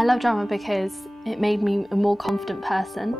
I love drama because it made me a more confident person.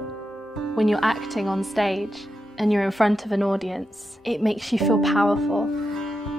When you're acting on stage and you're in front of an audience, it makes you feel powerful.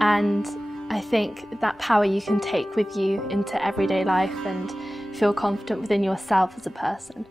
And I think that power you can take with you into everyday life and feel confident within yourself as a person.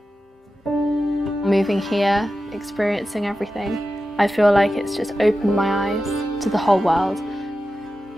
Moving here, experiencing everything, I feel like it's just opened my eyes to the whole world.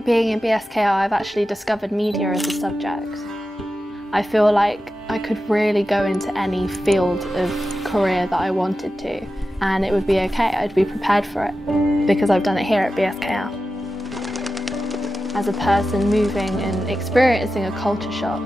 Being in BSKL, I've actually discovered media as a subject. I feel like I could really go into any field of career that I wanted to and it would be okay, I'd be prepared for it because I've done it here at BSKL. As a person moving and experiencing a culture shock,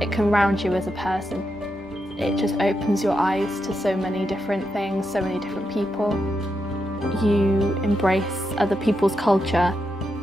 it can round you as a person. It just opens your eyes to so many different things, so many different people. You embrace other people's culture,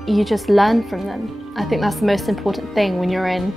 you just learn from them. I think that's the most important thing when you're in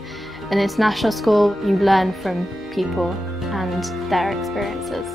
an international school, you learn from people and their experiences.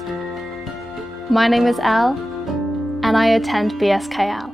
My name is Elle and I attend BSKL.